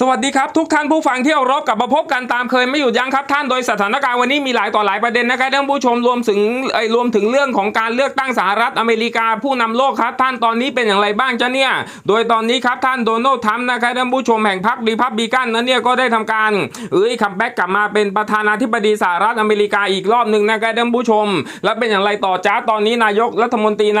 สวัสดีครับ ทุกท่านผู้ฟังที่เคารพกลับมาพบกันตามเคยไม่หยุดยั้งครับท่านโดยสถานการณ์วันนี้มีหลายต่อหลายประเด็นนะครับท่านผู้ชมรวมถึงไอ้รวมถึงเรื่องของการเลือกตั้งสหรัฐอเมริกาผู้นำโลกครับท่านตอนนี้เป็นอย่างไรบ้างจ๊ะเนี่ยโดยตอนนี้ครับท่านโดนัลด์ทรัมป์นะครับท่านผู้ชมแห่งพรรครีพับลิกันนั้นเนี่ยก็ได้ทำการเอ้ยคัมแบ็กกลับมาเป็นประธานาธิบดีสหรัฐอเมริกาอีกรอบหนึ่งนะครับท่านผู้ชม และเป็นอย่างไรต่อจ้าตอนนี้นายกรัฐมนตรีน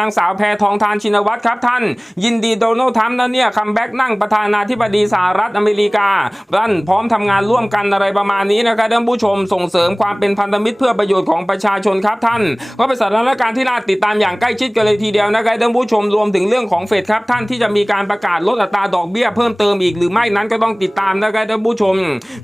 างสาวแพทองทานชินวัตรครับท่าน ยินดีโดนัลด์ทรัมป์นั้นเนี่ยคัมแบ็กนั่งประธานาธิบดีสหรัฐอเมริกาท่านพร้อมทำงานร่วมกันอะไรประมาณนี้นะครับท่านผู้ชมส่งเสริมความเป็นพันธมิตรเพื่อประโยชน์ของประชาชนครับท่านก็เป็นสถานการณ์ที่น่าติดตามอย่างใกล้ชิดกันเลยทีเดียวนะครับท่านผู้ชมรวมถึงเรื่องของเฟดครับท่านที่จะมีการประกาศลดอัตราดอกเบี้ยเพิ่มเติมอีกหรือไม่นั้นก็ต้องติดตามนะครับท่านผู้ชม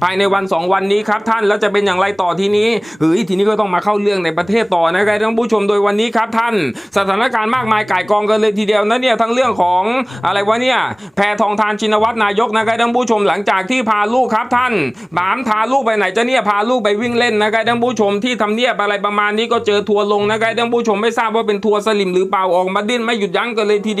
ภายในวันสองวันนี้ครับท่านแล้วจะเป็นอย่างไรต่อทีนี้เฮ้ยทีนี้ก็ต้องมาเข้าเรื่องในประเทศต่อนะครับท่านผู้ชมโดยวันนี้ครับท่าน สถานการณ์มากมายก่ายกองกันเลยทีเดียวนะเนี่ยทั้งเรื่องของอะไรวะเนี่ยแพทองทานชินวัตรนายกนะครับท่านผู้ชมหลังจากที่พาลูกครับท่านบามพาลูกไปไหนจะเนี่ยพาลูกไปวิ่งเล่นนะครับท่านผู้ชมที่ทำเนียบอะไรประมาณนี้ก็เจอทัวร์ลงนะครับท่านผู้ชมไม่ทราบว่าเป็นทัวร์สลิมหรือเปล่าออกมาดิ้นไม่หยุดยั้งกันเลยทีเ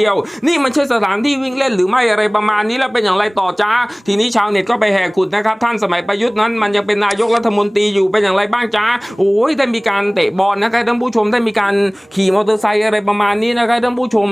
ดียว นี่มันใช่สถานที่วิ่งเล่นหรือไม่อะไรประมาณนี้แล้วเป็นอย่างไรต่อจ้า ทีนี้ชาวเน็ตก็ไปแห่ขุดนะครับท่านสมัยประยุทธ์นั้น มันยังเป็นนายกรัฐมนตรีอยู่เป็นอย่างไรบ้างจ้าโอ้ยได้มีการเตะบอลนะครับท่านผู้ชมได้มีการขี่มอเตอร์ไซค์อะไรประมาณนี้นะครับท่านผู้ชม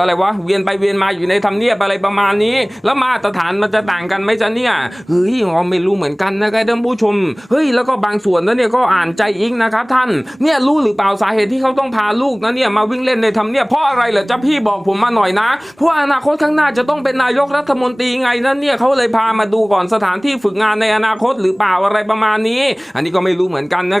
อะไรวะเวียนไปเวียนมาอยู่ในทำเนียบอะไรประมาณนี้ แล้วมาตรฐานมันจะต่างกันไหมจ๊ะเนี่ยเฮ้ยเราไม่รู้เหมือนกันนะครับท่านผู้ชมเฮ้ยแล้วก็บางส่วนนั้นเนี่ยก็อ่านใจอิงนะครับท่านเนี่ยรู้หรือเปล่าสาเหตุที่เขาต้องพาลูกนั้นเนี่ยมาวิ่งเล่นในทำเนียบเพราะอะไรเหรอจ๊ะพี่บอกผมมาหน่อยนะเพราะอนาคตข้างหน้าจะต้องเป็นนายกรัฐมนตรีไงนั่นเนี่ยเขาเลยพามาดูก่อนสถานที่ฝึกงานในอนาคตหรือเปล่าอะไรประมาณนี้ อันนี้ก็ไม่รู้เหมือนกันนะ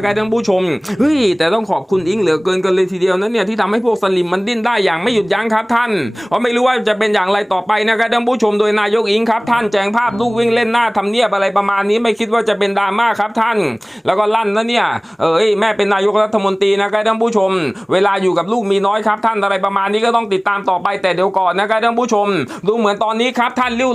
ครับท่านผู้ชมเฮ้ยแต่ต้องขอบคุณอิงเหลือเกินกันเลยทีเดียวนั้นเนี่ยที่ทำให้พวกสลิมมันดิ้นได้อย่างไม่หยุดยั้งครับท่านเพราะไม่รู้ว่าจะเป็นอย่างไรต่อไปนะครับท่านผู้ชมโดยนายกอิงครับท่านแจงภาพลูกวิ่งเล่นหน้าทำเนียบอะไรประมาณนี้ไม่คิดว่าจะเป็นดราม่าครับท่าน แล้วก็ลั่นนะเนี่ยเอ้ยแม่เป็นนายกรัฐมนตรีนะครับท่านผู้ชม เวลาอยู่กับลูกมีน้อยครับท่านอะไรประมาณนี้ก็ต้องติดตามต่อไปแต่เดี๋ยวก่อนนะครับท่านผู้ชม ดูเหมือนตอนนี้ครับท่านลิ้ว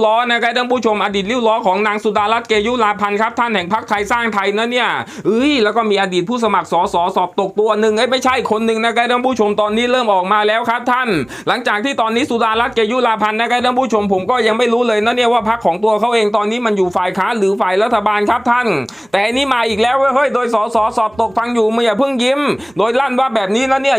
ล้อนะครับท่านผู้ชม อดีตลิ้วล้อของนางสุดารัตน์เกยุราพันธ์ครับท่านแห่งพรรคไทยสร้างไทยนะเนี่ยเอ้ยแล้วก็มีอดีตผู้สมัครสสสอบตกตัวหนึ่งเอ้ยไม่ใช่คนหนึ่งนะครับท่านผู้ชมตอนนี้เริ่มออกมาแล้วครับท่าน หลังจากที่ตอนนี้สุดารัตน์เกยุราพันธ์นะครับท่านผู้ชมผมก็ยังไม่รู้เลยนะเนี่ยว่าพรรคของตัวัวเขาเองตอนนี้มันอยู่ฝ่ายค้านหรือฝ่ายรัฐบาลครับท่าน แต่อันนี้มาอีกแล้วเฮ้ยโดยสสสอบตกฟังอยู่มึงอย่าเพิ่งยิ้ม โดยลั่นว่าแบบนี้นะเนี่ย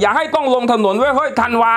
อย่าให้ต้องลงถนนเว้ยเฮ้ยธันวา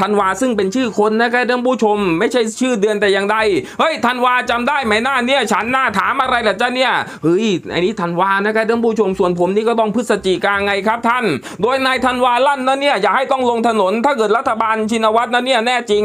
ธันวาซึ่งเป็นชื่อคนนะครับท่านผู้ชม ไม่ใช่ชื่อเดือนแต่อย่างใดเฮ้ยธันวาจำได้ไหมหน้าเนี่ยฉันหน้าถามอะไรล่ะจ๊ะเนี่ยเฮ้ยอันนี้ธันวานะครับท่านผู้ชมส่วนผมนี่ก็ต้องพฤศจิกาไงครับท่าน โดยนายธันวาลั่นนะเนี่ยอย่าให้ต้องลงถนนถ้าเกิดรัฐบาลชินวัตรนะเนี่ยแน่จริง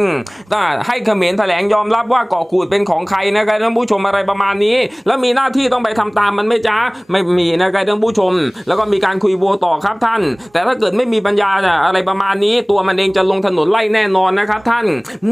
ให้เขมรแถลงยอมรับว่าเกาะกูดเป็นของใครนะครับท่านผู้ชมอะไรประมาณนี้ แล้วมีหน้าที่ต้องไปทำตามมันไหม่จ้าไม่มีนะครับท่านผู้ชม แล้วก็มีการคุยโวต่อครับท่าน แต่ถ้าเกิดไม่มีปัญญาอะไรประมาณนี้ ตัวมันเองจะลงถนนไล่แน่นอนนะครับท่าน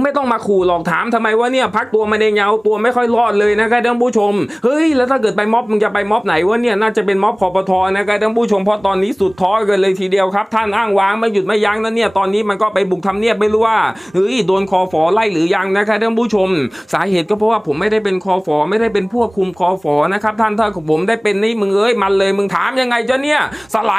ไม่ต้องมาขู่หลอกถามทำไมว่าเนี่ยพักตัวมันเองยาวตัวไม่ค่อยรอดเลยนะครับท่านผู้ชมเฮ้ยแล้วถ้าเกิดไปม็อบมึงจะไปม็อบไหนวะเนี่ยน่าจะเป็นม็อบคอปทนะครับท่านผู้ชมเพราะตอนนี้สุดท้อกันเลยทีเดียวครับ ท่านอ้างว้างไม่หยุดไม่ยั้งนะเนี่ยตอนนี้มันก็ไปบุกทำเนียบไม่รู้ว่าเฮ้ยโดนคอฝอไล่หรือยังนะครับท่านผู้ชม สาเหตุก็เพราะว่าผมไม่ได้เป็นคอฝอไม่ได้เป็นพวกคุมคอฝอนะครับท่านถ้าผมได้เป็นนี่มึงเอ้ยมันเลยมึงถามยังไงจ๊ะเนี่ยสลา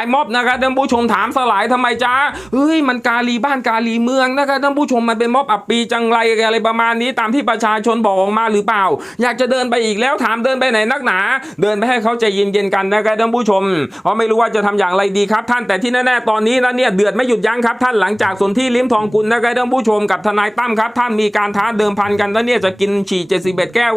ยม็อบนะครับท่านผู้ชมถามสลายทำไมจ้าเฮ้ยมันกาลีบ้านกาลีเมืองนะครับท่านผู้ชมมันเป็นม็อบอับปีจังไรอะไรประมาณนี้ตามที่ประชาชนบอกออกมาหรือเปล่า อยากจะเดินไปอีกแล้วถามเดินไปไหนนักหนา เดินไปให้เขาใจเย็นๆกันนะครับท่านผู้ชมเพราะไม่รู้ว่าจะทำอย่างไรดีครับ ท่านแต่ที่แน่ๆตอนนี้นะเนี่ยเดือดไม่หยุดยั้งครับท่านหลังจากสนที่ลิ้มทองกุลนะครับท่านผู้ชมกับทนายตั้มครับท่านมีการท้าเดิมพันกันแล้วเนี่ยจะกินฉี่71แก้วเ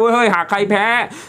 ว้เฮ้ยหากใครแพ้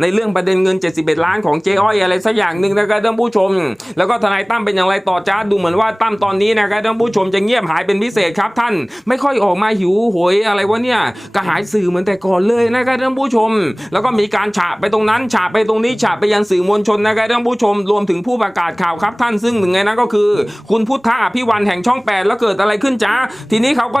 ในเรื่องประเด็นเงิน 71 ล้านของเจ๊อ้อยอะไรสักอย่างหนึ่งนะครับท่านผู้ชม แล้วก็ทนายตั้มเป็นอย่างไรต่อจ้าดูเหมือนว่าตั้มตอนนี้นะครับท่านผู้ชมจะเงียบหายเป็นพิเศษครับท่าน ไม่ค่อยออกมาหิวโหยอะไรวะเนี่ยกระหายสื่อเหมือนแต่ก่อนเลยนะครับท่านผู้ชม แล้วก็มีการฉะไปตรงนั้นฉะไปตรงนี้ฉะไปยันสื่อมวลชนนะครับท่านผู้ชมรวมถึงผู้ประกาศข่าวครับท่านซึ่งหนึ่งในนั้นก็คือ คุณพุทธะอภิวันแห่งช่องแปดแล้วเกิดอะไรขึ้นจ้าทีนี้เขาก็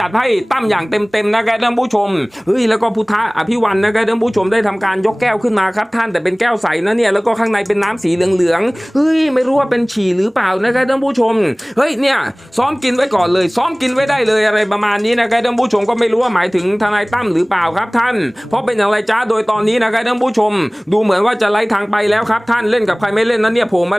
จัดให้ตั้มอย่างเต็มๆนะครับท่านผู้ชมเฮ้ยแล้วก็พุทธะอภิวันนะครับท่านผู้ชมได้ทำการยกแก้วขึ้นมาครับท่านแต่เป็นแก้วใสนะเนี่ยแล้วก็ข้างในเป็นน้ำสีเหลืองๆเฮ้ยไม่รู้ว่าเป็นฉี่หรือเปล่านะครับท่านผู้ชมเฮ้ยเนี่ยซ้อมกินไว้ก่อนเลย ซ้อมกินไว้ได้เลยอะไรประมาณนี้นะครับท่านผู้ชมก็ไม่รู้ว่าหมายถึงทนายตั้มหรือเปล่าครับท่าน เพราะเป็นอย่างไรจ้าโดยตอนนี้นะครับท่านผู้ชม ดูเหมือนว่าจะไล่ทางไปแล้วครับท่านเล่นกับใครไม่เล่นนั้นเนี่ยโผลมา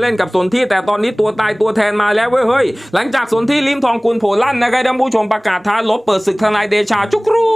เล่นกับสนที่แต่ตอนนี้ตัวตายตัวแทนมาแล้วเว้ยเฮ้ยหลังจากสนที่ลิมทองกุลโผล่ลั่นนะครับท่านผู้ชมประกาศท้าลบเปิดศึกทนายเดชาจุกรู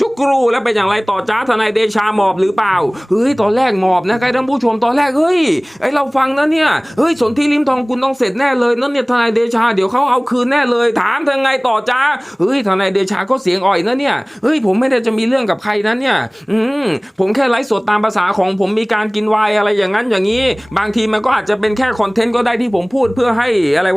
จุกรูแล้วเป็นอย่างไรต่อจ้าทนายเดชาหมอบหรือเปล่าเฮ้ยตอนแรกหมอบนะครับท่านผู้ชมตอนแรกเฮ้ยไอเราฟังนะเนี่ยเฮ้ยสนธิริมทองกุลต้องเสร็จแน่เลยนั่นเนี่ยทนายเดชาเดี๋ยวเขาเอาคืนแน่เลย ถามเธอไงต่อจ้าเฮ้ยทนายเดชาก็เสียงอ่อยนะเนี่ยเฮ้ยผมไม่ได้จะมีเรื่องกับใครนั้นเนี่ยอืมผมแค่ไลฟ์สดตามภาษาของผมมีการกินวน์อะไรอย่างนั้นอย่างนี้ บางทีมันก็อาจจะเป็นแค่คอนเทนต์ก็ได้ที่ผมพูดเพื่อให้อะไร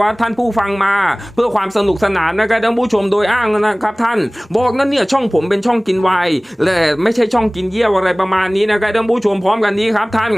ว่าท่านผู้ฟังมา เพื่อความสนุกสนานนะครับท่านผู้ชมโดยอ้างนะครับท่าน บอกนั่นเนี่ยช่องผมเป็นช่องกินวน์และไม่ใช่ช่องกินเยี่ยวอะไรประมาณนี้นะครับท่านผู้ชมพร้อมกันนี้ครับท่าน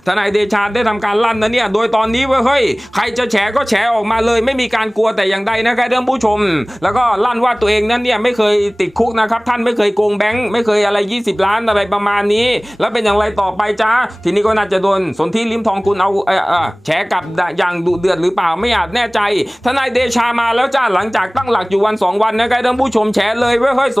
ทนายเดชาได้ทำการลั่นนะเนี่ยโดยตอนนี้ว้ยเฮ้ยใครจะแฉก็แฉออกมาเลย ไม่มีการกลัวแต่อย่างใดนะครับท่านผู้ชม แล้วก็ลั่นว่าตัวเองนั้นเนี่ยไม่เคยติดคุกนะครับท่านไม่เคยโกงแบงค์ไม่เคยอะไร 20 ล้านอะไรประมาณนี้ แล้วเป็นอย่างไรต่อไปจ้าทีนี้ก็น่าจะโดนสนธิลิมทองกุลเอาเออแฉกับอย่างดุเดือดหรือเปล่าไม่อาจแน่ใจทนายเดชามาแล้วจ้าหลังจากตั้งหลักอยู่วันสองวันนะครับท่านผู้ชมแฉเลยเว้ยเฮ้ยส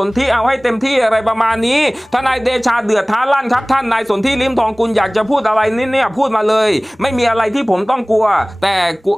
นธิเอาให้เต็มที่อะไรประมาณนี้ทนายเดชาเดือดท้าลั่นครับท่านนายสนธิลิมทองกุลอยากจะพูดอะไรนี่เนี่ยพูดมาเลย ไม่มีอะไรที่ผมต้องกลัว แต่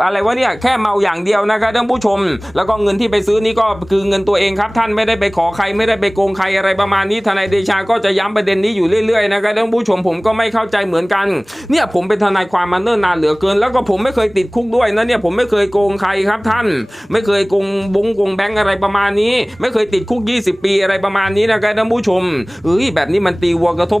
อะไรวะเนี่ยแค่เมาอย่างเดียวนะครับท่านผู้ชม แล้วก็เงินที่ไปซื้อนี่ก็คือเงินตัวเองครับท่านไม่ได้ไปขอใครไม่ได้ไปโกงใครอะไรประมาณนี้ทนายเดชาก็จะย้ำประเด็นนี้อยู่เรื่อยๆนะครับท่านผู้ชมผมก็ไม่เข้าใจเหมือนกัน เนี่ยผมเป็นทนายความมาเนิ่นนานเหลือเกิน แล้วก็ผมไม่เคยติดคุกด้วยนะเนี่ยผมไม่เคยโกงใครครับท่าน ไม่เคยโกงบงโกงแบงก์อะไรประมาณนี้ ไม่เคยติดคุก 20 ปีอะไรประมาณนี้นะครับท่านผู้ชมเอ้ยแบบนี้มันตีวัวกระทบ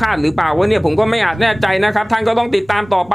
คาดหรือเปล่าวะเนี่ยผมก็ไม่อาจแน่ใจนะครับ ท่านก็ต้องติดตามต่อไป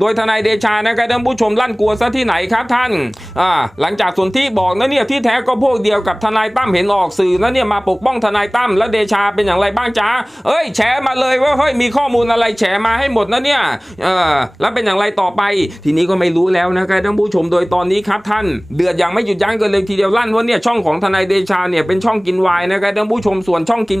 โดยทนายเดชานะครับท่านผู้ชมลั่นกลัวซะที่ไหนครับท่านอ่าหลังจากส่วนที่บอกนะเนี่ยที่แท้ก็พวกเดียวกับทนายตั้มเห็นออกสื่อนะเนี่ยมาปกป้องทนายตั้มและเดชาเป็นอย่างไรบ้างจ้าเอ้ยแฉมาเลยว่าเฮ้ยมีข้อมูลอะไรแฉมาให้หมดนะเนี่ยเออแล้วเป็นอย่างไรต่อไป ทีนี้ก็ไม่รู้แล้วนะครับท่านผู้ชมโดยตอนนี้ครับท่าน เดือดอย่างไม่หยุดยั้งกันเลยทีเดียวลั่นว่าเนี่ยช่องของทนายเดชาเนี่ยเป็นช่องกินวายนะครับท่านผู้ชมส่วนช่องกิน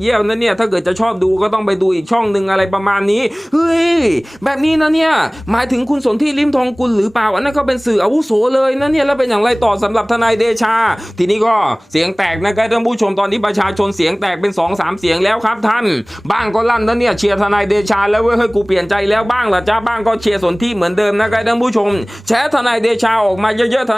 เยี่ยวนั่นเนี่ยถ้าเกิดจะชอบดูก็ต้องไปดูอีกช่องหนึ่งอะไรประมาณนี้เฮ้ยแบบนี้นะเนี่ยหมายถึงคุณสนที่ลิมทองกุลหรือเปล่าอันนั้นก็เป็นสื่ออาวุโสเลยนะเนี่ยแล้วเป็นอย่างไรต่อสำหรับทนายเดชา ทีนี้ก็เสียงแตกนะครับท่านผู้ชมตอนนี้ประชาชนเสียงแตกเป็น2อสามเสียงแล้วครับท่าน บ้างก็ลั่นนะเนี่ยเชียร์ทนายเดชาแล้วเว้ยเฮ้ยกูเปลี่ยนใจแล้วบ้างล่ะจ้าบ้างก็เชียร์สนที่เหมือนเดิมนะครับท่านผู้ชมแฉทนายเดชาออกมาเยอะๆท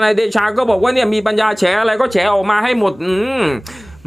นายเดชาก็บอกว่าเนี่ยมีปัญญาแฉอะไรก็แฉออกมาให้หมดอืม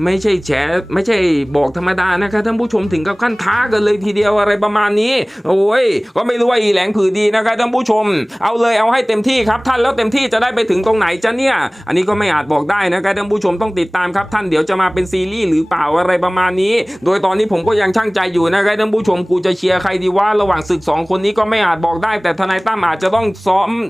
ไม่ใช่แฉไม่ใช่บอกธรรมดานะครับท่านผู้ชมถึงกับขั้นท้ากันเลยทีเดียวอะไรประมาณนี้ โอ้ยก็ไม่รู้ว่าอีแหลงผือดีนะครับท่านผู้ชม เอาเลยเอาให้เต็มที่ครับท่านแล้วเต็มที่จะได้ไปถึงตรงไหนจะเนี่ย อันนี้ก็ไม่อาจบอกได้นะครับท่านผู้ชมต้องติดตามครับ ท่านเดี๋ยวจะมาเป็นซีรีส์หรือเปล่าอะไรประมาณนี้ โดยตอนนี้ผมก็ยังช่างใจอยู่นะครับท่านผู้ชมกูจะเชียร์ใครดีว่าระหว่างศึกสองคนนี้ก็ไม่อาจบอกได้ แต่ทนายตั้มอาจจะต้องซ้อม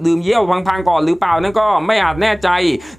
ดื่มเยี่ยวพังๆก่อนหรือเปล่านั่นก็ไม่อาจแน่ใจ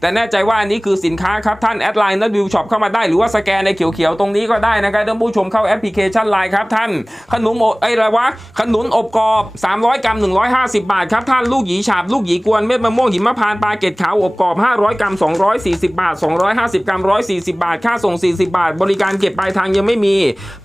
แต่แน่ใจว่าอันนี้คือสินค้าครับท่านแอดไลน์นัดวิวช็อปเข้ามาได้ได้หรือว่าสแกนในเขียวๆตรงนี้ก็ได้นะครับท่านผู้ชมเข้าแอปพลิเคชันไลน์ครับท่านขนมอบไอ้อะไรวะขนุนอบกรอบ 300 กรัม 150 บาทครับท่านลูกหยีฉาบลูกหยีกวนเม็ดมะม่วงหิมพานต์ปลาเกตขาวอบกรอบ 500 กรัม 240 บาท 250 กรัม 140 บาท ค่าส่ง 40 บาท บริการเก็บปลายทางยังไม่มี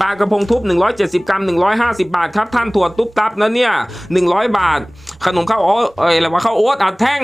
ปลากระพงทุบ 170 กรัม 150 บาทครับท่านถั่วตุ๊บตับนะเนี่ย 100 บาท ขนมข้าวโอ๊ตเอ้ยอะไรวะข้าวโอ๊ตอัดแท่ง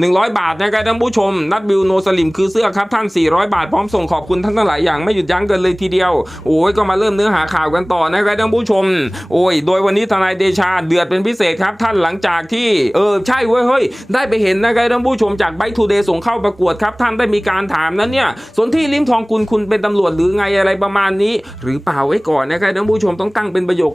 100 บาทนะครับท่านผู้ชม นัดบิวโนสลิมคือเสื้อครับท่าน 400 บาทพร้อมส่งขอบคุณท่านทั้งหลายอย่างไม่หยุดยั้งกันเลยทีเดียว โอ้ยก็มาเริ่มเนื้อหาข่าวกันต่อนะครับท่านผู้ชม โอ้ย โดยวันนี้ทนายเดชาเดือดเป็นพิเศษครับท่านหลังจากที่เออใช่เว้ยเฮ้ยได้ไปเห็นนะครับท่านผู้ชมจากไบทูเดย์ส่งเข้าประกวดครับท่านได้มีการถามนั้นเนี่ยสนที่ลิมทองคุณคุณเป็นตำรวจหรือไงอะไรประมาณนี้ หรือเปล่าไว้ก่อนนะครับท่านผู้ชมต้องตั้งเป็นประโยค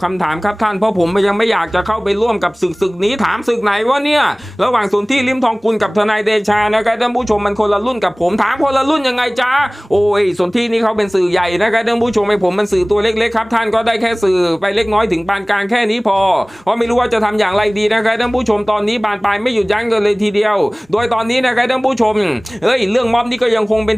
คำถามครับท่านเพราะผมยังไม่อยากจะเข้าไปร่วมกับศึกศึกนี้ถามศึกไหนวะเนี่ยระหว่างสนที่ลิมทองกุลกับทนายเดชานะครับท่านผู้ชมมันคนละรุ่นกับผมถามคนละรุ่นยังไงจ้าโอ้ยส่วนที่นี่เขาเป็นสื่อใหญ่นะครับท่านผู้ชมไอ้ผมมันสื่อตัวเล็กๆครับท่านก็ได้แค่สื่อไปเล็กน้อยถึงปานกลางแค่นี้พอ เพราะไม่รู้ว่าจะทำอย่างไรดีนะครับท่านผู้ชมตอนนี้บานปลายไม่หยุดยั้งกันเลยทีเดียว โดยตอนนี้นะครับท่านผู้ชมเอ้ยเรื่องม็อบนี่ก็ยังคงเป็น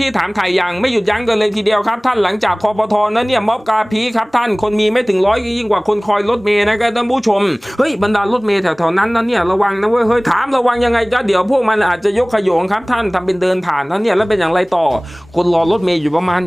ที่ถามถ่ายอย่างไม่หยุดยั้งกันเลยทีเดียวครับท่านหลังจากคอปทนั้นเนี่ยม็อบกาพีครับท่านคนมีไม่ถึงร้อยยิ่งกว่าคนคอยรถเมย์นะครับท่านผู้ชมเฮ้ยบรรดารถเมย์แถวๆนั้นนั้นเนี่ยระวังนะเว้ยเฮ้ยถามระวังยังไงจ้าเดี๋ยวพวกมันอาจจะยกขยงครับท่านทำเป็นเดินผ่านนั้นเนี่ยแล้วเป็นอย่างไรต่อ คนรอรถเมย์อยู่ประมาณ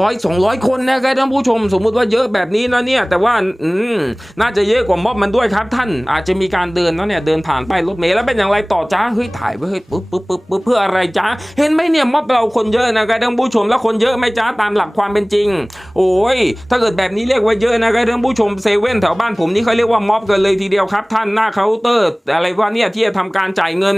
ร้อยสองร้อยคนนะครับท่านผู้ชม สมมุติว่าเยอะแบบนี้นะเนี่ย แต่ว่าอืมน่าจะเยอะกว่าม็อบมันด้วยครับท่านอาจจะมีการเดินนะเนี่ยเดินผ่านไปรถเมล์แล้วเป็นอย่างไรต่อจ้าเฮ้ยถ่ายไว้เฮ้ยปึ๊บปึ๊บปึ๊บปึ๊บเพื่ออะไรจ้าเห็นไหมเนี่ยม็อบเราคนเยอะนะครับท่านผู้ชมแล้วคนเยอะไหมจ้าตามหลักความเป็นจริง โอ้ยถ้าเกิดแบบนี้เรียกว่าเยอะนะครับท่านผู้ชมเซเว่นแถวบ้านผมนี่เขาเรียกว่าม็อบกันเลยทีเดียวครับ ท่านหน้าเคาน์เตอร์ อะไรว่าเนี่ยที่จะทำการจ่ายเงิน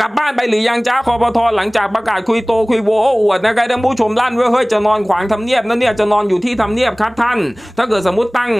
กลับบ้านไปหรือยังจ้าคอปทหลังจากประกาศคุยโตคุยโวอวดนะครับท่านผู้ชมลั่นไว้เฮ้ยจะนอนอนขวางทำเนียบนั่นเนี่ยจะนอนอยู่ที่ทำเนียบครับท่าน ถ้าเกิดสมมติตั้ง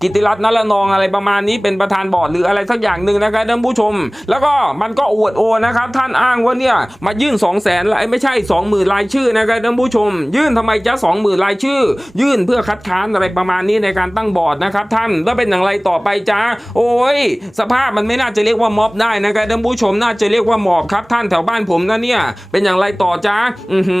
กิติรัตน์นรนองอะไรประมาณนี้เป็นประธานบอร์ดหรืออะไรสักอย่างหนึ่งนะครับท่านผู้ชม แล้วก็มันก็อวดโอนะครับท่านอ้างว่าเนี่ยมายื่น2 0 0แสนละไม่ใช่ 20,000รายชื่อนะครับท่านผู้ชม ยื่นทำไมจะ20,000รายชื่อ ยื่นเพื่อคัดค้านอะไรประมาณนี้ในการตั้งบอร์ดนะครับท่านแล้วเป็นอย่างไรต่อไปจ้าโอ้ยสภาพมันไม่น่าจะเรียกว่าม็อบได้นะครับท่านผู้ชมน่าจะเรียกว่าหมอบครับท่านแถวบ้านผมนะเนี่ยเป็นอย่างไรต่อจ้าอือหื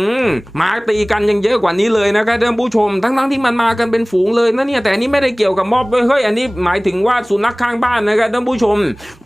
อมาตีกันยังเยอะกว่านี้เลยนะครับท่านผู้ชม ทั้งๆที่มันมากันเป็นฝูงเลยนะเนี่ยแต่อันนี้ไม่ได้เกี่ยวกับมอบเว้ยเฮ้ยอันนี้หมายถึงว่าสุนัขข้างบ้านนะครับท่านผู้ชม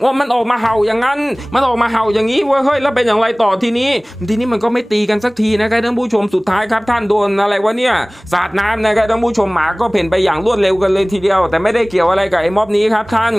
ว่ามันออกมาเห่าอย่างนั้น มันออกมาเห่าอย่างนี้เว้ยเฮ้ยแล้วเป็นอย่างไรต่อทีนี้ ทีนี้มันก็ไม่ตีกันสักทีนะครับท่านผู้ชมสุดท้ายครับ ท่านโดนอะไรวะเนี่ยสาดน้ำนะครับท่านผู้ชมหมาก็เพ่นไปอย่างรวดเร็วกันเลยทีเดียว แต่ไม่ได้เกี่ยวอะไรกับไอ้ม็อบนี้ครับท่าน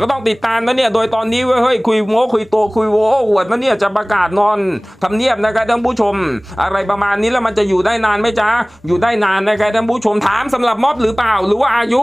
ก็ต้องติดตามนะเนี่ยโดยตอนนี้เว้ยเฮ้ยคุยโม้คุยโตคุยโวโอ้อวดนะเนี่ยจะประกาศนอนทำเนียบนะครับท่านผู้ชม อะไรประมาณนี้แล้วมันจะอยู่ได้นานไหมจ๊ะอยู่ได้นานนะครับท่านผู้ชมถามสำหรับม็อบหรือเปล่า หรือว่าอายุ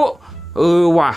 เออว่ะ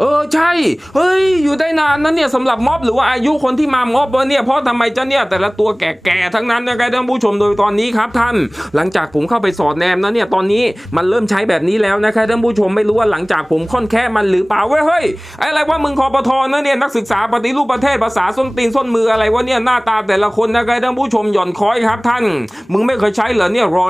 เออใช่ เฮ้ย อยู่ได้นานนะเนี่ยสำหรับม็อบหรือว่าอายุคนที่มาม็อบวะเนี่ยเพราะทำไมจะเนี่ยแต่ละตัวแก่ๆทั้งนั้นนะครับท่านผู้ชมโดยตอนนี้ครับท่าน หลังจากผมเข้าไปสอดแนมนะเนี่ยตอนนี้มันเริ่มใช้แบบนี้แล้วนะครับท่านผู้ชมไม่รู้ว่าหลังจากผมค่อนแค่มันหรือเปล่าเว้ยเฮ้ยอะไรว่ามึงคอปทอนะเนี่ยนักศึกษาปฏิรูปประเทศภาษาส้นตีนส้นมืออะไรวะเนี่ยหน้าตาแต่ละคนนะครับท่านผู้ชมหย่อนคอยครับท่าน มึงไม่เคยใช้เหรอเนี่ยรอ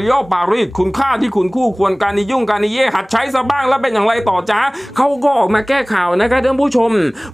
ริโอปารีสคุณค่าที่คุณคู่ควรการนิยุ่งการนิเย่หัดใช้ซะบ้างแล้วเป็นอย่างไรต่อจ้าเขาก็ออกมาแก้ข่าวนะครับท่านผู้ชม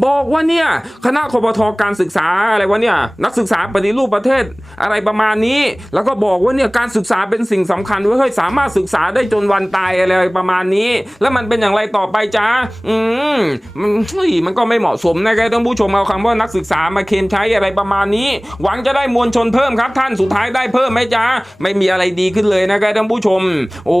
บอกว่าเนี่ยคณะคปทการศึกษาอะไรวะเนี่ยนักศึกษาปฏิรูปประเทศอะไรประมาณนี้ แล้วก็บอกว่าเนี่ยการศึกษาเป็นสิ่งสำคัญเว้ยเฮ้ยสามารถศึกษาได้จนวันตายอะไรประมาณนี้ แล้วมันเป็นอย่างไรต่อไปจ้าอืมมันเฮ้ยมันก็ไม่เหมาะสมนะครับท่านผู้ชมเอาคำว่านักศึกษามาเค็มใช้อะไรประมาณนี้ หวังจะได้มวลชนเพิ่มครับ ท่านสุดท้ายได้เพิ่มไหมจ้าไม่มีอะไรดีขึ้นเลยนะครับท่านผู้ชม โอ้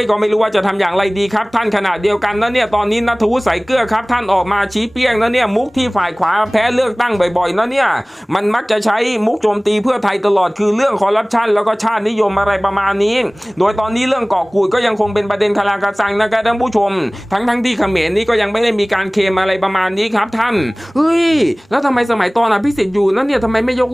ยก็ไม่รู้ว่าจะทำอย่างไรดีครับ ท่านขณะเดียวกันนะเนี่ยตอนนี้นัทวุฒิใส่เกลือครับท่านออกมาชี้เปี้ยงนะเนี่ยมุกที่ฝ่ายขวาแพ้เลือกตั้งบ่อยๆนะเนี่ยมันมักจะใช้มุกโจมตีเพื่อไทยตลอดคือเรื่องคอร์รัปชันแล้วก็ชาตินิยมอะไรประมาณนี้ โดยตอนนี้เรื่องเกาะกูดก็ยังคงเป็นประเด็นคารากระซังนะครับท่านผู้ชม ทั้งทั้งที่เขมรนี่ก็ยังไม่ได้มีการเคลมอะไรประมาณนี้ครับท่านเฮ้ยแล้วทำไมสมัยตอนอภิสิทธิ์อยู่นั่นเนี่ยทำไมไม่ยก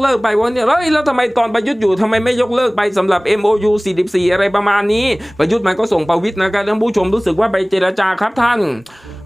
เลิกไปวะเนี่ยเฮ้ยแล้วทำไมตอนประยุทธ์อยู่ทำไมไม่ยกเลิกไปสำหรับ MOU 44 อะไรประมาณนี้ ประยุทธ์มันก็ส่งประวิทย์นะครับท่านผู้ชมรู้สึกว่าไปเจรจาครับท่าน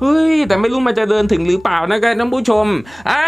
เฮ้ย แต่ไม่รู้มันจะเดินถึงหรือเปล่านะครับท่านผู้ชมอะ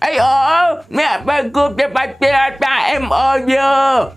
ไอเออเนี่ยไปกูจะไปเจรจา MOU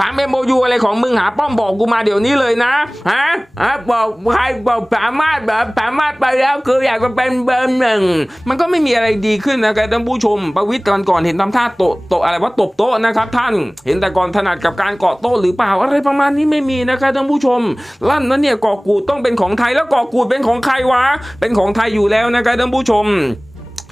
ถาม MOU อยูอะไรของมึงหาป้อมบอกกูมาเดี๋ยวนี้เลยนะฮะฮะบอกใครบอกสามารถแบบสามารถไปแล้วคืออยากจะเป็นเบอร์หนึ่งมันก็ไม่มีอะไรดีขึ้นนะครับท่านผู้ชม ประวิตรก่อนก่อนเห็นทำท่าโตโตอะไรว่าตบโต๊ะนะครับท่านเห็นแต่ก่อนถนัดกับการเกาะโต๊ะหรือเปล่าอะไรประมาณนี้ไม่มีนะครับท่านผู้ชมลั่นนั้นเนี่ยเกาะกูดต้องเป็นของไทยแล้วเกาะกูดเป็นของใครวะเป็นของไทยอยู่แล้วนะครับท่านผู้ชม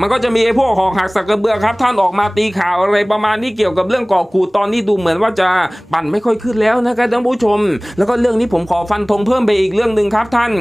มันก็จะมีไอ้พวกหอกหักสักกระเบือครับ ท่านออกมาตีข่าวอะไรประมาณนี้เกี่ยวกับเรื่องเกาะกูดตอนนี้ดูเหมือนว่าจะปั่นไม่ค่อยขึ้นแล้วนะครับท่านผู้ชม แล้วก็เรื่องนี้ผมขอฟันธงเพิ่มไปอีกเรื่องหนึ่งครับท่าน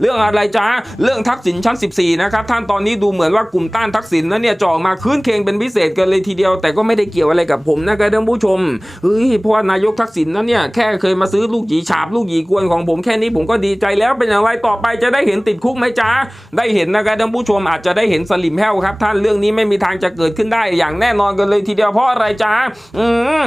เรื่องอะไรจ้าเรื่องทักษิณชั้น 14 นะครับท่านตอนนี้ดูเหมือนว่ากลุ่มต้านทักษิณนั้นเนี่ยจะอมาคืนเคงเป็นพิเศษกันเลยทีเดียว แต่ก็ไม่ได้เกี่ยวอะไรกับผมนะครับท่านผู้ชมเฮ้ยเพราะว่านายกทักษิณนั้นเนี่ยแค่เคยมาซื้อลูกหยีฉาบลูกหยีกวนของผมแค่นี้ผมก็ดีใจแล้วเป็นอย่างไรต่อไปจะได้เห็นติดคุกไหมจ้าได้เห็นนะครับท่านผู้ชมอาจจะได้เห็นสลิมแห้วครับ ท่านเรื่องนี้ไม่มีทางจะเกิดขึ้นได้อย่างแน่นอนกันเลยทีเดียวเพราะอะไรจ้าอืม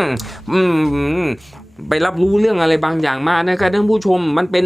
อืม ไปรับรู้เรื่องอะไรบางอย่างมานะครับท่านผู้ชม มันเป็น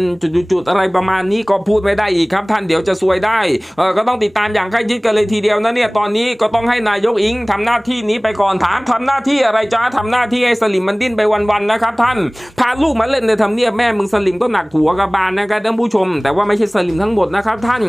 จุดๆอะไรประมาณนี้ก็พูดไม่ได้อีกครับ ท่านเดี๋ยวจะซวยได้เออก็ต้องติดตามอย่างใกล้ชิดกันเลยทีเดียวนะเนี่ยตอนนี้ก็ต้องให้นายกอิงทำหน้าที่นี้ไปก่อนถามทำหน้าที่อะไรจ้าทำหน้าที่ให้สลิมมันดิ้นไปวันๆนะครับ ท่านพาลูกมาเล่นในทำเนียบแม่มึงสลิมก็หนักหัวกระบาลนะครับท่านผู้ชม แต่ว่าไม่ใช่สลิมทั้งหมดนะครับ ท่าน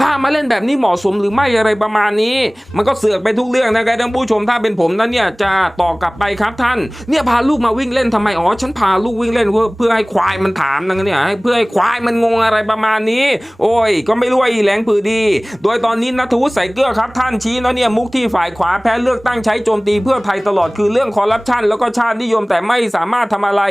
พามาเล่นแบบนี้เหมาะสมหรือไม่อะไรประมาณนี้ มันก็เสือกไปทุกเรื่องนะครับท่านผู้ชมถ้าเป็นผมนะเนี่ยจะต่อกลับไปครับท่านเนี่ยพาลูกมาวิ่งเล่นทำไมอ๋อฉันพาลูกวิ่งเล่นเพื่อเพื่อให้ควายมันถามนะเนี่ยเพื่อให้ควายมันงงอะไรประมาณนี้ โอ้ย ก็ไม่รู้ว่าอีแหลงผือดี โดยตอนนี้นัทวุฒิใส่เกลือครับท่านชี้นะเนี่ยมุกที่ฝ่ายขวาแพ้เลือกตั้งใช้โจมตีเพื่อไทยตลอดคือเรื่องคอร์รัปชันแล้วก็ชาตินิยมแต่ไม่สามารถทำอะไร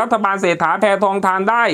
รัฐบาลเศรษฐาแพทองทานได้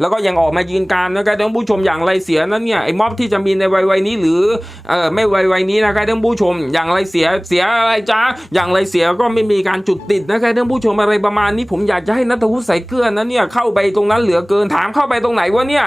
แล้วก็ยังออกมายืนการนะครับท่านผู้ชมอย่างไรเสียนั้นเนี่ยไอ้ม็อบที่จะมีในวัยวัยนี้หรือเออไม่วัยวัยนี้นะครับท่านผู้ชมอย่างไรเสียเสียอะไรจ้าอย่างไรเสียก็ไม่มีการจุดติดนะครับท่านผู้ชมอะไรประมาณนี้ผมอยากจะให้นัทวุฒิใส่เกลือนั้นเนี่ยเข้าไปตรงนั้นเหลือเกินถามเข้าไปตรงไหนวะเนี่ย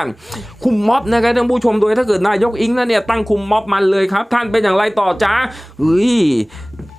คุมม็อบนะครับท่านผู้ชมโดยถ้าเกิดนายกอิงนะเนี่ยตั้งคุมม็อบมันเลยครับ ท่านเป็นอย่างไรต่อจ้าเฮ้ย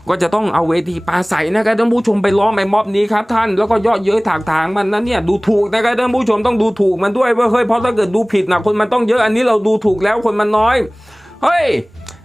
ก็จะต้องเอาเวทีปราศัยนะครับท่านผู้ชมไปล้อมไอ้ม็อบนี้ครับท่านแล้วก็เยาะเย้ยถากถางมันนั้นเนี่ยดูถูกนะครับท่านผู้ชมต้องดูถูกมันด้วยว่าเฮ้ยเพราะถ้าเกิดดูผิดนะคนมันต้องเยอะอันนี้เราดูถูกแล้วคนมันน้อยเฮ้ย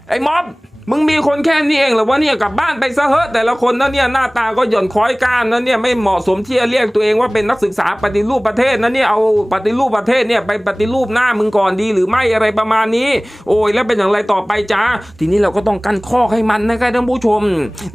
ไอ้ม็อบ มึงมีคนแค่นี้เองเหรอวะเนี่ยกลับบ้านไปซะเถอะแต่ละคนนะเนี่ยหน้าตาก็หย่อนคล้อยก้านนะเนี่ยไม่เหมาะสมที่จะเรียกตัวเองว่าเป็นนักศึกษาปฏิรูปประเทศนะเนี่ยเอาปฏิรูปประเทศเนี่ยไปปฏิรูปหน้ามึงก่อนดีหรือไม่อะไรประมาณนี้ โอ้ยแล้วเป็นอย่างไรต่อไปจ้าทีนี้เราก็ต้องกันข้อให้มันนะครับท่านผู้ชม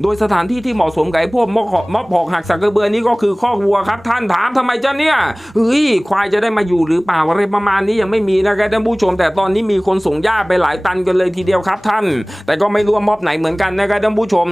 โดยสถานที่ที่เหมาะสมกับไอ้พวกม็อบม็อบหอกหักสักกระเบือนี้ก็คือข้อวัวครับ ท่านถามทำไมจ้าเนี่ยเฮ้ยควายจะได้มาอยู่หรือเปล่าอะไรประมาณนี้ยังไม่มีนะครับท่านผู้ชม แต่ตอนนี้มีคนส่งหญ้าไปหลายตันกันเลยทีเดียวครับท่าน แต่ก็ไม่รู้ว่ามอบไหนเหมือนกันนะครับท่านผู้ชม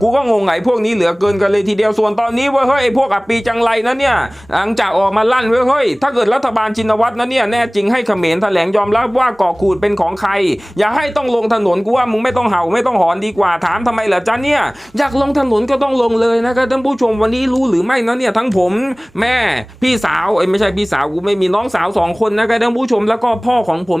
กูก็งงไงพวกนี้เหลือเกินกันเลยทีเดียวส่วนตอนนี้ว้ยเฮ้ยไอพวกอัปปีจังไรนะเนี่ยหลังจากออกมาลั่นว้ยเฮ้ยถ้าเกิดรัฐบาลชินวัตรนะเนี่ยแน่จริงให้เขมรแถลงยอมรับว่าเกาะกูดเป็นของใคร อย่าให้ต้องลงถนนกูว่ามึงไม่ต้องเห่าไม่ต้องหอนดีกว่าถามทำไมเหรอจ๊ะเนี่ยอยากลงถนนก็ต้องลงเลยนะครับท่านผู้ชมวันนี้รู้หรือไม่นะเนี่ยทั้งผมแม่พี่สาวเอ้ไม่ใช่พี่สาวกูไม่มีน้องสาวสองคนนะครับท่านผู้ชมแล้วก็พ่อของผม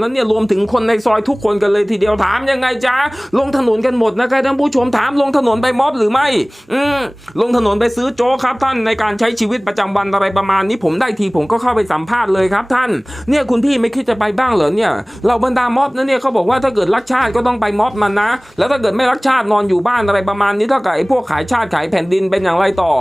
นั้นเนี่ยรวมถึงคนในซอยทุกคนกันเลยทีเดียวถามยังไงจ๊ะลงถนนกันหมดนะครับท่านผู้ชมถามลงถนนไปม็อบหรือไม่ อืมลงถนนไปซื้อโจ๊กครับท่านในการใช้ชีวิตประจำวันอะไรประมาณนี้ผมได้ทีผมก็เข้าไปสัมภาษณ์เลยครับท่าน เนี่ยคุณพี่ไม่คิดจะไปบ้างเหรอเนี่ย เราบรรดาม็อบนะเนี่ยเขาบอกว่าถ้าเกิดรักชาติก็ต้องไปม็อบมันนะ แล้วถ้าเกิดไม่รักชาตินอนอยู่บ้านอะไรประมาณนี้เท่ากับไอ้พวกขายชาติขายแผ่นดินเป็นอย่างไรต่อ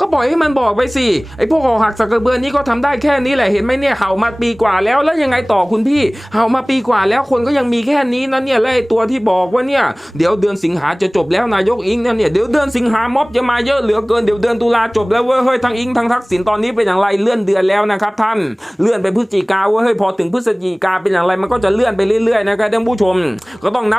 ก็ปล่อยให้มันบอกไปสิไอ้พวกคอหักสักกระเบือนี้ก็ทำได้แค่นี้แหละเห็นไหมเนี่ยเห่ามาปีกว่าแล้วแล้วยังไงต่อคุณพี่เห่ามาปีกว่าแล้วคนก็ยังมีแค่นี้นะเนี่ยแล้วไอ้ตัวที่บอกว่าเนี่ยเดี๋ยวเดือนสิงหาจะจบแล้วนายกอิงเนี่ยเนี่ยเดี๋ยวเดือนสิงหาม็อบจะมาเยอะเหลือเกินเดี๋ยวเดือนตุลาจบแล้วเว้ยเฮ้ยทั้งอิงทั้งทักษิณตอนนี้เป็นอย่างไรเลื่อนเดือนแล้วนะครับท่านเลื่อนไปพฤศจิกาเว้ยเฮ้ยพอถึงพฤศจิกาเป็นอย่างไรมันก็จะเลื่อนไปเรื่อยๆนะครับท่านผู้ชม ก็ต้องนั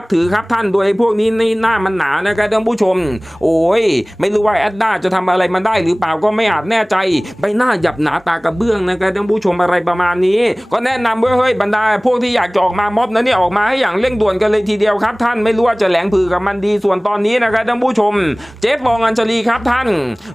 บถือครับท่านโดยไอ้พวกนี้ในหน้ามันหนานะครับท่านผู้ชม โอ้ยไม่รู้ว่าแอดด้าจะทำอะไรมันได้หรือเปล่าก็ไม่อาจแน่ใจ ใบหน้าหยับหนาตากระเบื้องนะครับท่านผู้ชมอะไรประมาณนี้ ก็แนะนำเว้ยเฮ้ยบรรดาพวกที่อยากจะออกมาม็อบนั้นเนี่ยออกมาให้อย่างเร่งด่วนกันเลยทีเดียวครับ ท่านไม่รู้ว่าจะแหลงผือกับมันดีส่วนตอนนี้นะครับท่านผู้ชม เจ๊ฟองอัญชลีครับท่าน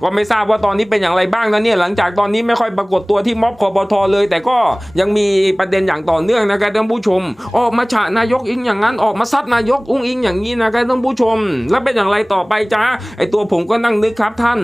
ก็ไม่ทราบว่าตอนนี้เป็นอย่างไรบ้างนะเนี่ยหลังจากตอนนี้ไม่ค่อยปรากฏตัวที่ม็อบคอปทเลย แต่ก็ยังมีประเด็นอย่างต่อเนื่องนะครับท่านผู้ชม ออกมาฉะนายกอิงอย่างนั้นออกมาซัดนายกอุ้งอิงอย่างนี้นะครับท่านผู้ชม แล้วเป็นอย่างไรต่อไปจ้าไอตัวผมก็นั่งนึกครับท่าน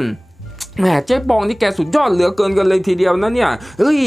แหมเจ๊ปองนี่แกสุดยอดเหลือเกินกันเลยทีเดียวนะเนี่ยเฮ้ย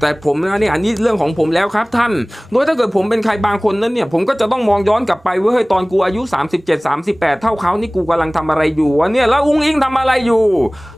แต่ผมนะเนี่ยอันนี้เรื่องของผมแล้วครับท่าน โดยถ้าเกิดผมเป็นใครบางคนนั้นเนี่ย ผมก็จะต้องมองย้อนกลับไปว่าเฮ้ยตอนกูอายุ 37 38 เท่าเขานี่กูกำลังทำอะไรอยู่วะเนี่ยแล้วอุ้งอิงทำอะไรอยู่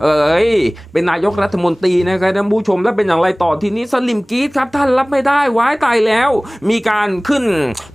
เอ้ยเป็นนายกรัฐมนตรีนะครับท่านผู้ชมแล้วเป็นอย่างไรต่อทีนี้สลิมกีดครับท่านรับไม่ได้ว้ายตายแล้ว มีการขึ้น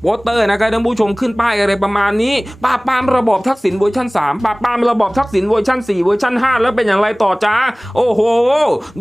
โปสเตอร์นะครับท่านผู้ชมขึ้นป้ายอะไรประมาณนี้ปราบปรามระบอบทักษิณเวอร์ชัน3ปราบปรามระบอบทักษิณเวอร์ชัน4เวอร์ชัน5แล้วเป็นอย่างไรต่อจ้าโอ้โห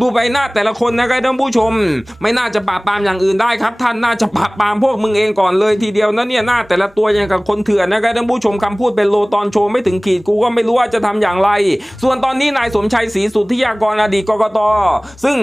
ดูใบหน้าแต่ละคนนะครับท่านผู้ชม ไม่น่าจะปราบปรามอย่างอื่นได้ครับ ท่านน่าจะปราบปรามพวกมึงเองก่อนเลยทีเดียวนะเนี่ยหน้าแต่ละตัวอย่างกับคนเถื่อนนะครับท่านผู้ชมคำพูดเป็นโลตอนโชว์ไม่ถึงขีดกูก็ไม่รู้ว่าจะทำอย่างไร ส่วนตอนนี้นายสมชัยศรีสุทธิยากรอดีตกกตซึ่ง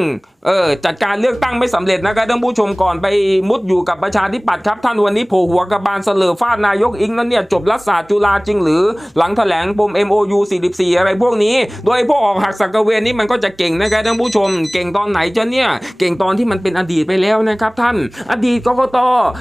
เออจัดการเลือกตั้งไม่สำเร็จนะครับท่านผู้ชมก่อนไปมุดอยู่กับประชาธิปัตย์ครับ ท่านวันนี้โผหัวกระบาลเสลอฟาดนายกอิงนั้นเนี่ยจบรัฐศาสตร์จุฬาจริงหรือ หลังแถลงปม MOU 44 อะไรพวกนี้ โดยพวกออกหักสักกเวนนี่มันก็จะเก่งนะครับท่านผู้ชม เก่งตอนไหนจะเนี่ย เก่งตอนที่มันเป็นอดีตไปแล้วนะครับท่าน อดีตกกต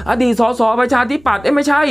อดีตสสประชาธิปัตย์เอ้ไม่ใช่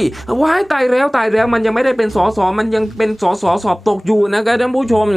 ว้ายตายแล้วตายแล้วมันยังไม่ได้เป็นสสมันยังเป็นสสสอบตกอยู่นะครับท่านผู้ชม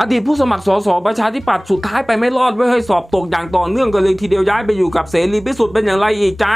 อดีตผู้สมัครสสประชาธิปัตย์สุดท้ายไปไม่รอดเว้ยให้สอบตกอย่างต่อเนื่องกันเลยทีเดียวย้ายไปอยู่กับเสรีพิสุทธิ์เป็นอย่างไรอีกจ้า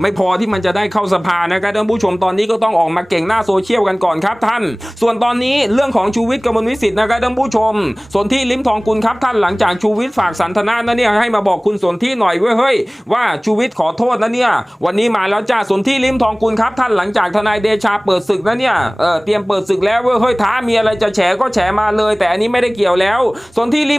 ไม่พอที่มันจะได้เข้าสภานะครับท่านผู้ชมตอนนี้ก็ต้องออกมาเก่งหน้าโซเชียลกันก่อนครับท่าน ส่วนตอนนี้เรื่องของชูวิทย์กมลวิสิทธิ์นะครับท่านผู้ชมส่วนที่ลิ้มทองกุลครับท่านหลังจากชูวิทย์ฝากสันทนานะเนี่ยให้มาบอกคุณสนที่หน่อยเว้ยเฮ้ยว่าชูวิทย์ขอโทษนะเนี่ย วันนี้มาแล้วจ้าสนที่ลิ้มทองกุลครับท่านหลังจากทนายเดชาเปิดศึกนะเนี่ยเออเตรียมเปิดศึกแล้วเว้ยเฮ้ยท้ามีอะไรจะแฉก็แฉมาเลย แต่อันนี้ไม่ได้เกี่ยวแล้ว ส่วนที่ริ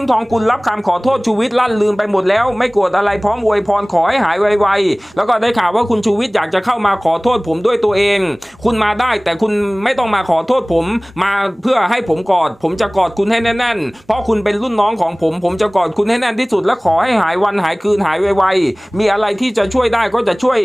มทองกุลรับคำขอโทษชูวิทย์ลั่นลืมไปหมดแล้ว ไม่โกรธอะไรพร้อมอวยพรขอให้หายไวๆแล้วก็ได้ข่าวว่าคุณชูวิทย์อยากจะเข้ามาขอโทษผมด้วยตัวเอง คุณมาได้แต่คุณไม่ต้องมาขอโทษผม มาเพื่อให้ผมกอด ผมจะกอดคุณให้แน่นๆ เพราะคุณเป็นรุ่นน้องของผม ผมจะกอดคุณให้แน่นที่สุด และขอให้หายวันหายคืนหายไวๆมีอะไรที่จะช่วยได้ก็จะช่วย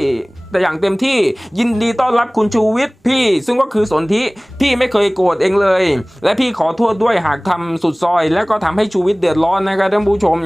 แต่อย่างเต็มที่ยินดีต้อนรับคุณชูวิทย์พี่ ซึ่งก็คือสนธิพี่ไม่เคยโกรธเองเลย และพี่ขอโทษด้วยหากทำสุดซอย และก็ทำให้ชูวิทย์เดือดร้อนนะครับท่านผู้ชม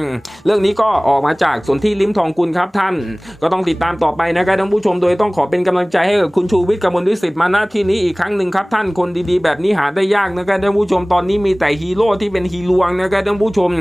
เรื่องนี้ก็ออกมาจากสนธิลิ้มทองกุลครับท่าน ก็ต้องติดตามต่อไปนะครับท่านผู้ชม โดยต้องขอเป็นกำลังใจให้กับคุณชูวิทย์กมลวิสิทธิ์มาณที่นี้อีกครั้งหนึ่งครับท่านคนดีๆ แบบนี้หาได้ยากนะครับท่านผู้ชมตอนนี้มีแต่ฮีโร่ที่เป็นฮีลวงนะครับท่านผู้ชม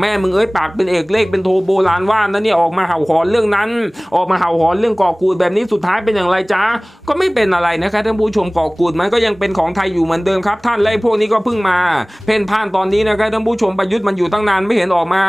แม่มึงเอ้ยปากเป็นเอกเลขเป็นโทโบราณว่านั่นนี่ออกมาเห่าหอนเรื่องนั้น ออกมาเห่าหอนเรื่องก่อกูดแบบนี้สุดท้ายเป็นอย่างไรจ้าก็ไม่เป็นอะไรนะครับท่านผู้ชมก่อกูดมันก็ยังเป็นของไทยอยู่เหมือนเดิมครับ ท่านและพวกนี้ก็เพิ่งมาเพ่นพ่านตอนนี้นะครับท่านผู้ชมประยุทธ์มันอยู่ตั้งนานไม่เห็นออกมา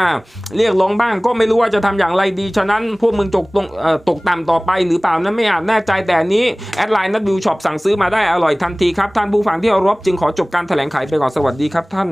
เรียกร้องบ้างก็ไม่รู้ว่าจะทำอย่างไรดี ฉะนั้นพวกมึงตกตรงตกต่ำต่อไปหรือเปล่านั้นไม่อาจแน่ใจแต่นี้แอดไลน์นัดวิวช็อปสั่งซื้อมาได้อร่อยทันทีครับท่านผู้ฟังที่เคารพจึงขอจบการแถลงไขไปก่อนสวัสดีครับท่าน